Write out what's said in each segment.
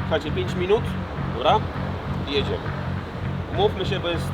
Słuchajcie, 5 minut, dobra? I jedziemy. Umówmy się, bo jest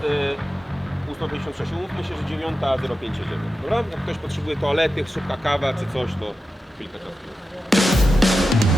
y, 8.56, umówmy się, że 9.05 jedziemy, dobra? Jak ktoś potrzebuje toalety, szybka kawa czy coś, to chwilkę czasu.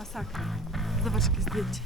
Masakra. Zobacz jakie zdjęcie.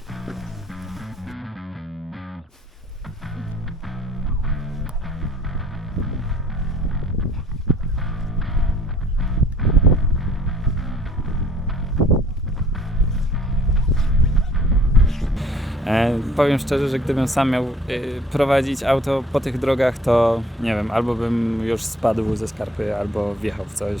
E, powiem szczerze, że gdybym sam miał y, prowadzić auto po tych drogach, to nie wiem, albo bym już spadł ze skarpy, albo wjechał w coś.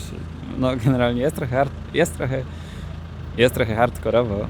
No generalnie jest trochę, jest trochę, jest trochę hardkorowo.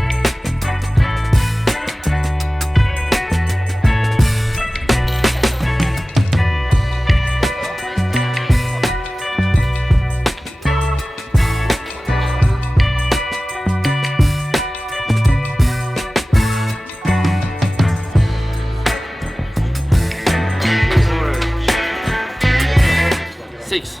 Six.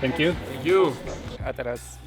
Thank you. You. A teraz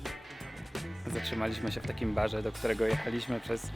zatrzymaliśmy się w takim barze, do którego jechaliśmy przez y,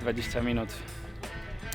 20 minut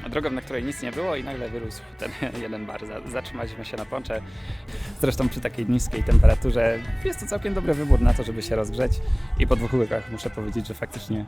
drogą, na której nic nie było i nagle wyrósł ten jeden bar. Za- Zatrzymaliśmy się na poncze. Zresztą przy takiej niskiej temperaturze jest to całkiem dobry wybór na to, żeby się rozgrzeć i po dwóch łykach muszę powiedzieć, że faktycznie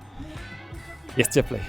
jest cieplej.